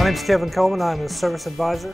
My name is Kevin Coleman. I'm a service advisor.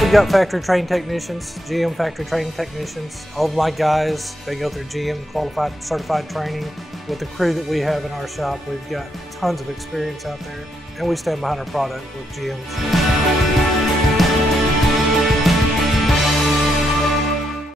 We've got factory trained technicians, GM factory trained technicians. All of my guys, they go through GM qualified, certified training. With the crew that we have in our shop, we've got tons of experience out there, and we stand behind our product with GMs.